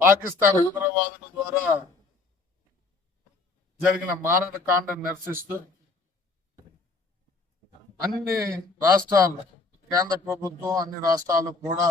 పాకిస్తాన్ ఉగ్రవాదుల ద్వారా జరిగిన మారణ కాండను నిరసిస్తూ అన్ని రాష్ట్రాలు కేంద్ర ప్రభుత్వం అన్ని రాష్ట్రాలు కూడా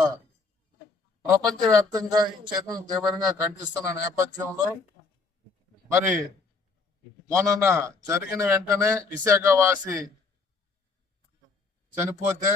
ప్రపంచవ్యాప్తంగా ఈ చర్యను తీవ్రంగా ఖండిస్తున్న నేపథ్యంలో మరి మొన్న జరిగిన వెంటనే విశాఖవాసి చనిపోతే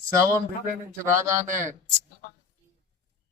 శవం ఢిల్లీ నుంచి రాగానే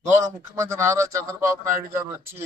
గౌరవ ముఖ్యమంత్రి నారా చంద్రబాబు నాయుడు గారు వచ్చి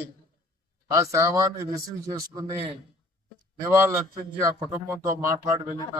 ఆ శవాన్ని రిసీవ్ చేసుకుని నివాళులు అర్పించి ఆ కుటుంబంతో మాట్లాడి వెళ్ళిన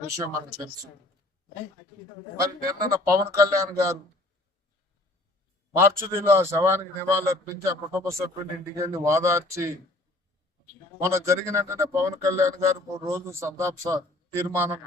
విషయం మనకు తెలుసు. మరి నిన్న పవన్ కళ్యాణ్ గారు మార్చురీలో ఆ శవానికి నివాళులు అర్పించి ఆ కుటుంబ సభ్యుని ఇంటికి వెళ్ళి వాదార్చి మొన్న జరిగినట్టునే పవన్ కళ్యాణ్ గారు మూడు రోజులు సంతాప తీర్మానం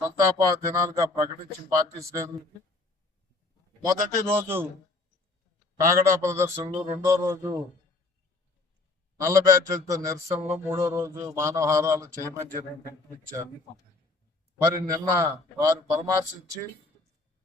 సంతాప దినాలుగా ప్రకటించి పార్టీ శ్రేణులు. మొదటి రోజు కాగడా ప్రదర్శనలు రెండో రోజు నల్ల బ్యాటరీలతో నిరసనలు మూడో రోజు మానవహారాలు చేయమని చెప్పి మరి నిన్న వారు పరామర్శించి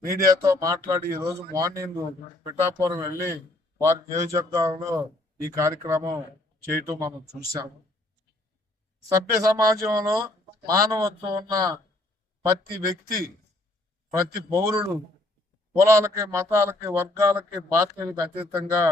మీడియాతో మాట్లాడి ఈ రోజు మార్నింగ్ పిఠాపురం వెళ్ళి వారి నియోజకవర్గంలో ఈ కార్యక్రమం చేయటం మనం చూసాము సభ్య సమాజంలో మానవత్వం ఉన్న ప్రతి వ్యక్తి ప్రతి పౌరుడు కులాలకి మతాలకి వర్గాలకి పార్టీలకు అతీతంగా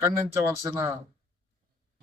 ఖండించవలసిన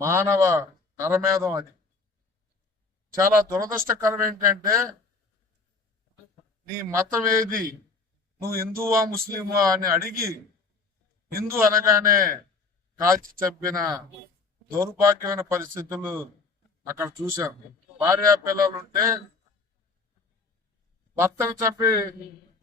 మానవ నరమేధం అది. చాలా దురదృష్టకరం ఏంటంటే నీ మతం ఏది నువ్వు హిందువా ముస్లిమా అని అడిగి హిందూ అనగానే కాల్చి చంపిన దౌర్భాగ్యమైన పరిస్థితులు అక్కడ చూశాం భార్య పిల్లలు ఉంటే భర్తను చంపి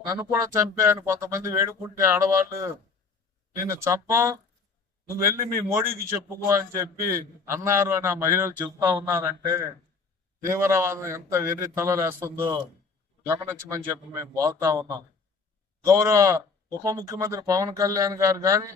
నన్ను కూడా చంపాను. కొంతమంది వేడుకుంటే ఆడవాళ్ళు నిన్ను చంపం నువ్వు వెళ్ళి మీ మోడీకి చెప్పుకో అని చెప్పి అన్నారు అని ఆ మహిళలు చెప్తా ఉన్నారంటే తీవ్రవాదం ఎంత వెర్రి తలలేస్తుందో గమనించమని చెప్పి మేము పోతా ఉన్నాం. గౌరవ ఉప ముఖ్యమంత్రి పవన్ కళ్యాణ్ గారు కానీ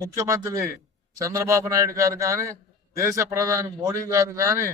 ముఖ్యమంత్రి చంద్రబాబు నాయుడు గారు కానీ దేశ ప్రధాని మోడీ గారు కానీ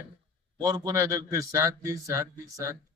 కోరుకునేది శాంతి శాంతి శాంతి.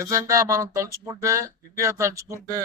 నిజంగా మనం తలుచుకుంటే ఇండియా తలుచుకుంటే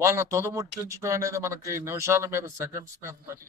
వాళ్ళని తొదముట్లించడం అనేది మనకి నిమిషాల మీద సెకండ్స్ మీద పని.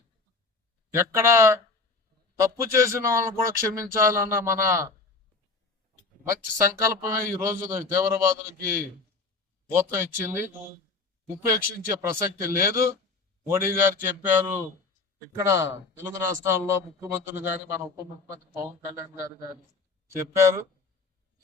ఎక్కడ తప్పు చేసిన వాళ్ళని కూడా క్షమించాలన్న మన మంచి సంకల్పమే ఈ రోజు తీవ్రవాదులకి ఊతం ఇచ్చింది. ఉపేక్షించే ప్రసక్తి లేదు. మోడీ గారు చెప్పారు ఇక్కడ తెలుగు రాష్ట్రాల్లో ముఖ్యమంత్రులు కానీ మన ఉప ముఖ్యమంత్రి పవన్ కళ్యాణ్ గారు కానీ చెప్పారు.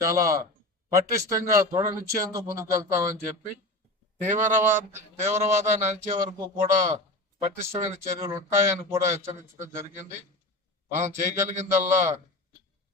చాలా పటిష్టంగా తొడనిచ్చేందుకు ముందుకెళ్తామని చెప్పి తీవ్రవాద తీవ్రవాదాన్ని అణిచే వరకు కూడా పటిష్టమైన చర్యలు ఉంటాయని కూడా హెచ్చరించడం జరిగింది. మనం చేయగలిగిందల్లా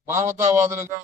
మామతావాదులుగా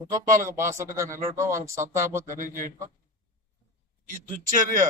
కుటుంబాలకు బాసటగా నిలవడం వాళ్ళకి సంతాపం తెలియజేయటం ఈ దుశ్చర్య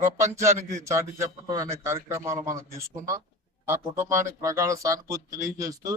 ప్రపంచానికి చాటి చెప్పడం అనే కార్యక్రమాలు మనం తీసుకున్నాం. ఆ కుటుంబానికి ప్రగాఢ సానుభూతి తెలియజేస్తూ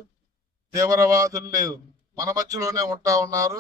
తీవ్రవాదులు మన మధ్యలోనే ఉంటా ఉన్నారు.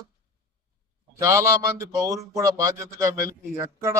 చాలా మంది పౌరులు కూడా బాధ్యతగా మెలిగి ఎక్కడ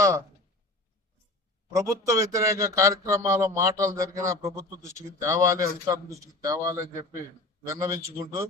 ప్రభుత్వ వ్యతిరేక కార్యక్రమాల మాటలు జరిగిన ప్రభుత్వ దృష్టికి తేవాలి అధికారుల దృష్టికి తేవాలి అని చెప్పి విన్నవించుకుంటూ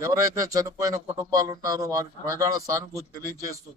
ఎవరైతే చనిపోయిన కుటుంబాలు ఉన్నారో వారికి ప్రగాఢ సానుభూతి తెలియజేస్తూ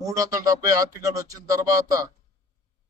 మూడు వందల డెబ్బై ఆర్టికల్ వచ్చిన తర్వాత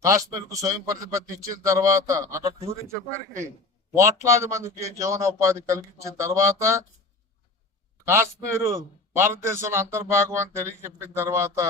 కాశ్మీర్కు స్వయం ప్రతిపత్తి ఇచ్చిన తర్వాత అక్కడ టూరిజం పెరిగి కోట్లాది మందికి జీవనోపాధి కలిగించిన తర్వాత కాశ్మీరు భారతదేశంలో అంతర్భాగం అని తెలియజెప్పిన తర్వాత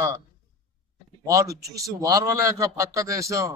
వాడు చూసి వారవలేక పక్క దేశం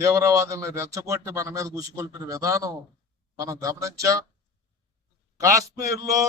తీవ్రవాదులను రెచ్చగొట్టి మన మీద గుసికొల్పిన విధానం మనం గమనించాం. కాశ్మీర్లో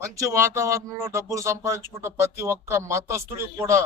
మంచి వాతావరణంలో డబ్బులు సంపాదించుకుంటే ప్రతి ఒక్క మతస్థుడికి కూడా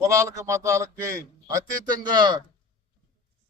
కులాలకి మతాలకి అతీతంగా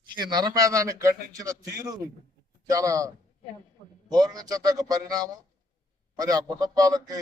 ఈ నరమేధాన్ని ఖండించిన తీరు చాలా గౌరవించదగ్గ పరిణామం. మరి ఆ కుటుంబాలకి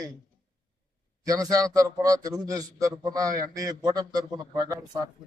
జనసేన తరపున తెలుగుదేశం తరఫున ఎన్డీఏ కూటమి తరఫున ప్రగాఢ సాక్షి